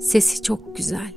Sesi çok güzel.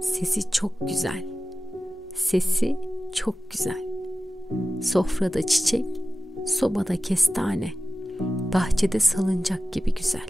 Sesi çok güzel. Sesi çok güzel. Sofrada çiçek, sobada kestane, bahçede salıncak gibi güzel.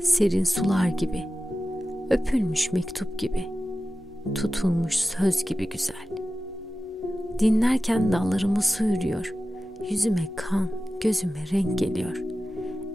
Serin sular gibi, öpülmüş mektup gibi, tutulmuş söz gibi güzel. Dinlerken dallarımı su yürüyor, yüzüme kan, gözüme renk geliyor.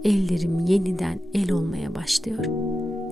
Ellerim yeniden el olmaya başlıyor.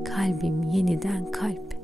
Kalbim yeniden kalp.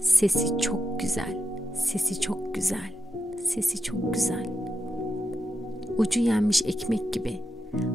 Sesi çok güzel, sesi çok güzel, sesi çok güzel. Ucu yenmiş ekmek gibi,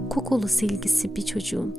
kokulu silgisi bir çocuğun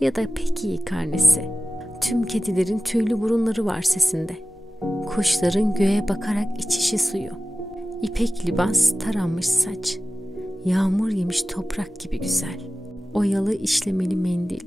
ya da pek iyi karnesi. Tüm kedilerin tüylü burunları var sesinde. Kuşların göğe bakarak içişi suyu. İpek libas taranmış saç. Yağmur yemiş toprak gibi güzel. Oyalı işlemeli mendil.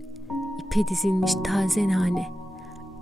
ipe dizilmiş taze nane.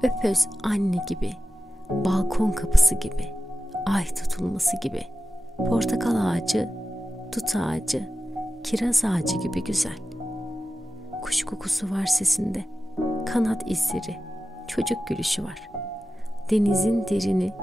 Öpöz anne gibi. Balkon kapısı gibi. Ay tutulması gibi. Portakal ağacı, dut ağacı, kiraz ağacı gibi güzel. Kuş kokusu var sesinde. Kanat izleri, çocuk gülüşü var. Denizin derini,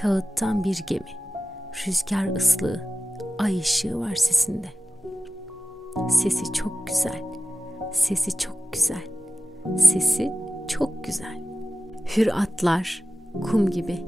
kağıttan bir gemi. Rüzgar ıslığı, ay ışığı var sesinde. Sesi çok güzel. Sesi çok güzel. Sesi çok güzel. Hür atlar, kum gibi.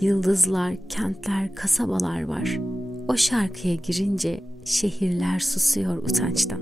Yıldızlar, kentler, kasabalar var. O şarkıya girince şehirler susuyor utançtan.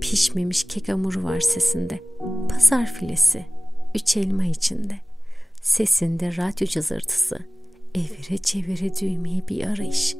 Pişmemiş kek hamuru var sesinde. Pazar filesi, üç elma içinde. Sesinde radyo cızırtısı. Evire çevire düğmeyi bir arayış.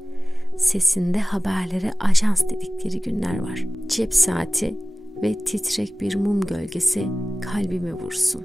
Sesinde haberlere ajans dedikleri günler var. Cep saati ve titrek bir mum gölgesi kalbime vursun.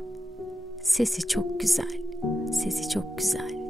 Sesi çok güzel. Sesi çok güzel.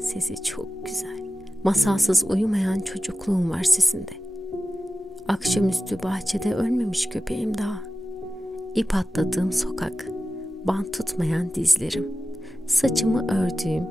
Sesi çok güzel. Masalsız uyumayan çocukluğum var sesinde. Akşamüstü bahçede ölmemiş köpeğim daha. İp atladığım sokak, bant tutmayan dizlerim, saçımı ördüğüm,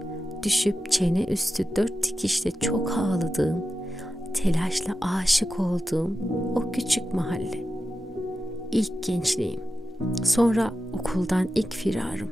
düşüp çene üstü dört dikişle çok ağladığım, telaşla aşık olduğum o küçük mahalle. İlk gençliğim, sonra okuldan ilk firarım,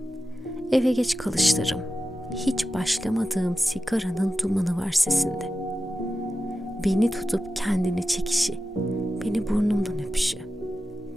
eve geç kalışlarım, hiç başlamadığım sigaranın dumanı var sesinde. Beni tutup kendini çekişi, beni burnumdan öpüşü,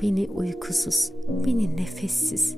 beni uykusuz, beni nefessiz,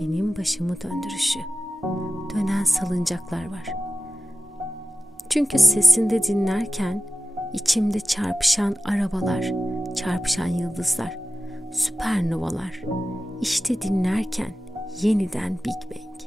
benim başımı döndürüşü. Dönen salıncaklar var. Çünkü sesinde dinlerken içimde çarpışan arabalar, çarpışan yıldızlar, süpernovalar. İşte dinlerken yeniden Big Bang.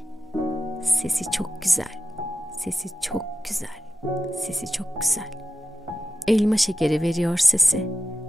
Sesi çok güzel. Sesi çok güzel. Sesi çok güzel. Elma şekeri veriyor sesi.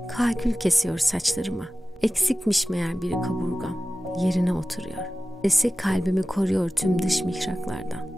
Kalkül kesiyor saçlarıma. Eksikmiş meğer bir kaburgam. Yerine oturuyor. Sesi kalbimi koruyor tüm dış mihraklardan.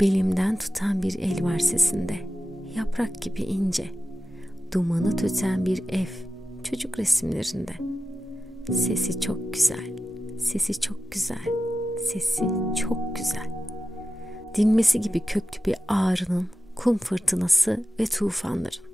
Belimden tutan bir el var sesinde. Yaprak gibi ince. Dumanı tüten bir ev. Çocuk resimlerinde. Sesi çok güzel. Sesi çok güzel. Sesi çok güzel. Dinmesi gibi köklü bir ağrının, kum fırtınası ve tufanların.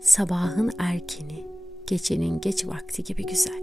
Sabahın erkeni, gecenin geç vakti gibi güzel.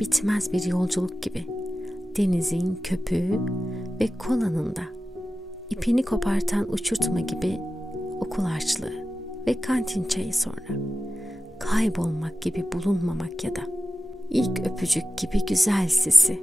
Bitmez bir yolculuk gibi. Denizin köpüğü ve kolanın da ipini kopartan uçurtma gibi okul harçlığı ve kantin çayı sonra. Kaybolmak gibi bulunmamak ya da ilk öpücük gibi güzel sesi,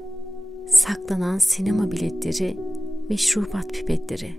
saklanan sinema biletleri, meşrubat pipetleri,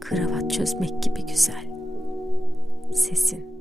kravat çözmek gibi güzel. Sesin